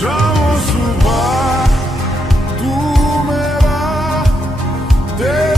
deixamos su paz, tú me vas.